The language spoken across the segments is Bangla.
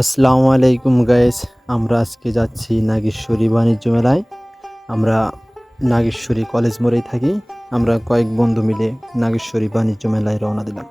আসসালামু আলাইকুম গাইস আমরা আজকে যাচ্ছি নাগেশ্বরী বাণিজ্য মেলায়। আমরা নাগেশ্বরী কলেজ মোড়েই থাকি। আমরা কয়েক বন্ধু মিলে নাগেশ্বরী বাণিজ্য মেলায় রওনা দিলাম।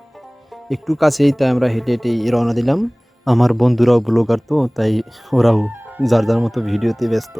একটু কাছেই তাই আমরা হেঁটে হেঁটেই রওনা দিলাম। আমার বন্ধুরাও ব্লগার তো, তাই ওরাও যার যার মতো ভিডিওতে ব্যস্ত।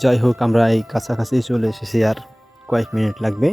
যাই হোক, আমরা এই কাছাকাছি চলে এসেছি আর কয়েক মিনিট লাগবে।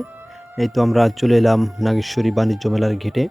এই তো আমরা চলে এলাম নাগেশ্বরী বাণিজ্য মেলার ঘেটে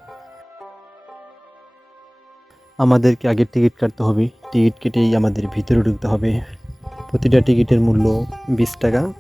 আমাদেরকে আগে টিকিট কাটতে হবে। টিকিট কেটেই আমাদের ভিতরে ঢুকতে হবে। প্রতিটা টিকিটের মূল্য বিশ টাকা।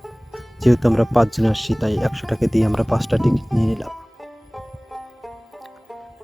যেহেতু আমরা পাঁচজন আসছি, তাই একশো টাকা দিয়ে আমরা পাঁচটা টিকিট নিয়ে নিলাম।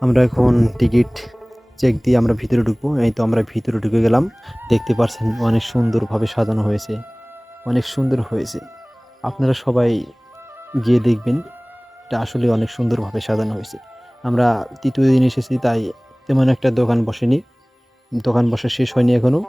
আমরা এখন টিকিট চেক দিয়ে আমরা ভিতরে ঢুকবো। এই তো আমরা ভিতরে ঢুকে গেলাম। দেখতে পাচ্ছেন অনেক সুন্দরভাবে সাজানো হয়েছে। অনেক সুন্দর হয়েছে। আপনারা সবাই গিয়ে দেখবেন। এটা আসলে অনেক সুন্দরভাবে সাজানো হয়েছে। আমরা তৃতীয় দিন এসেছি, তাই তেমন একটা দোকান বসেনি। দোকান বসা শেষ হয়নি এখনও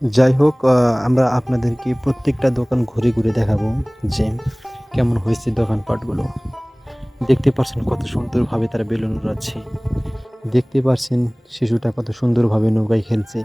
যাই হোক আমরা আপনাদেরকে প্রত্যেকটা দোকান ঘুরে ঘুরে দেখাবো যে কেমন হয়েছে দোকানপাটগুলো দেখতে পাচ্ছেন কত সুন্দরভাবে তারা বেলুন উড়াচ্ছে। দেখতে পাচ্ছেন শিশুটা কত সুন্দরভাবে নৌকায় খেলছে।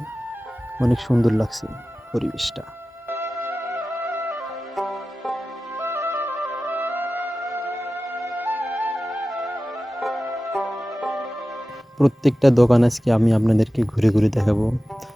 অনেক সুন্দর লাগছে পরিবেশটা। প্রত্যেকটা দোকান আজকে আমি আপনাদেরকে ঘুরে ঘুরে দেখাবো।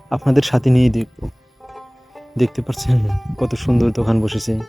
আপনাদের সাথে নিয়ে দেখব। দেখতে পাচ্ছেন কত সুন্দর দোকান বসেছে।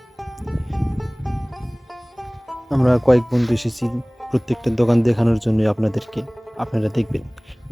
আমরা কয়েক বন্ধু এসেছি প্রত্যেকটা দোকান দেখানোর জন্য আপনাদেরকে। আপনারা দেখবেন,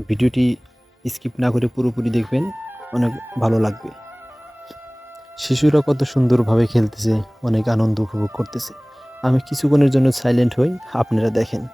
ভিডিওটি স্কিপ না করে পুরোপুরি দেখবেন, অনেক ভালো লাগবে। শিশুরা কত সুন্দরভাবে খেলতেছে, অনেক আনন্দ উপভোগ করতেছে। আমি কিছুক্ষণের জন্য সাইলেন্ট হই, আপনারা দেখেন।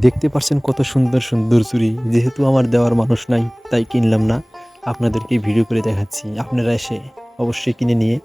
দেখতে পারছেন কত সুন্দর সুন্দর চুরি। যেহেতু আমার দেওয়ার মানুষ নাই, তাই কিনলাম না। আপনাদেরকে ভিডিও করে দেখাচ্ছি। আপনারা এসে অবশ্যই কিনে নিয়ে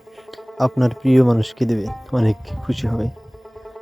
আপনার প্রিয় মানুষকে দেবে অনেক খুশি হবে।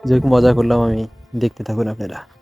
যেরকম মজা করলাম আমি। দেখতে থাকুন আপনারা।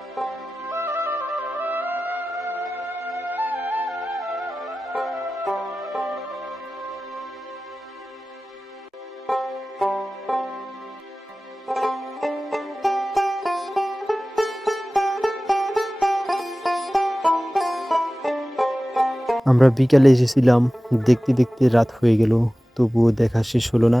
আমরা বিকালে এসেছিলাম, দেখতে দেখতে রাত হয়ে গেল, তবুও দেখা শেষ হলো না।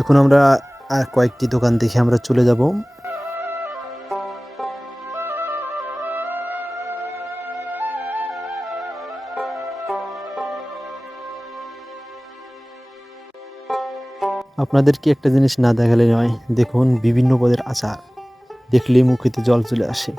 এখন আমরা আর কয়েকটি দোকান দেখে আমরা চলে যাব। আপনাদেরকে একটা জিনিস না দেখালে নয়, দেখুন বিভিন্ন পদের আচার। দেখলেই মুখেতে জল চলে আসে।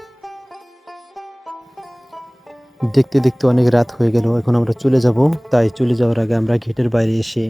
দেখতে দেখতে অনেক রাত হয়ে গেল, এখন আমরা চলে যাব। তাই চলে যাওয়ার আগে আমরা গেটের বাইরে এসে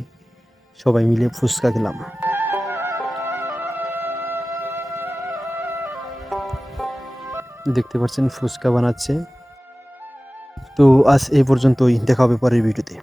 সবাই মিলে ফুচকা খেলাম। দেখতে পাচ্ছেন ফুচকা বানাচ্ছে। তো আজ এই পর্যন্তই, দেখা হবে পরের ভিডিওতে।